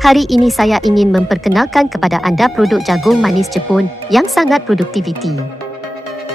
Hari ini saya ingin memperkenalkan kepada anda produk jagung manis Jepun yang sangat produktiviti.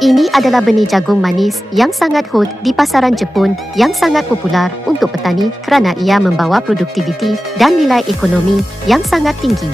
Ini adalah benih jagung manis yang sangat hot di pasaran Jepun yang sangat popular untuk petani kerana ia membawa produktiviti dan nilai ekonomi yang sangat tinggi.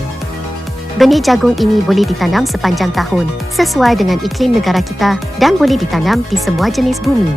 Benih jagung ini boleh ditanam sepanjang tahun sesuai dengan iklim negara kita dan boleh ditanam di semua jenis bumi.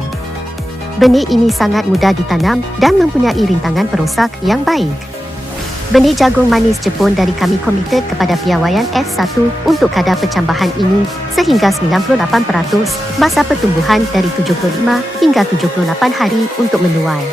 Benih ini sangat mudah ditanam dan mempunyai rintangan perosak yang baik. Benih jagung manis Jepun dari kami komited kepada piawaian F1 untuk kadar pencambahan ini sehingga 98% masa pertumbuhan dari 75 hingga 78 hari untuk menuai.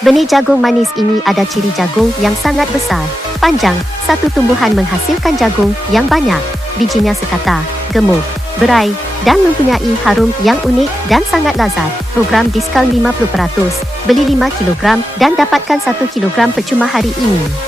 Benih jagung manis ini ada ciri jagung yang sangat besar, panjang, satu tumbuhan menghasilkan jagung yang banyak, bijinya sekata, gemuk, berai dan mempunyai harum yang unik dan sangat lazat. Program diskaun 50%, beli 5 kg dan dapatkan 1 kg percuma hari ini.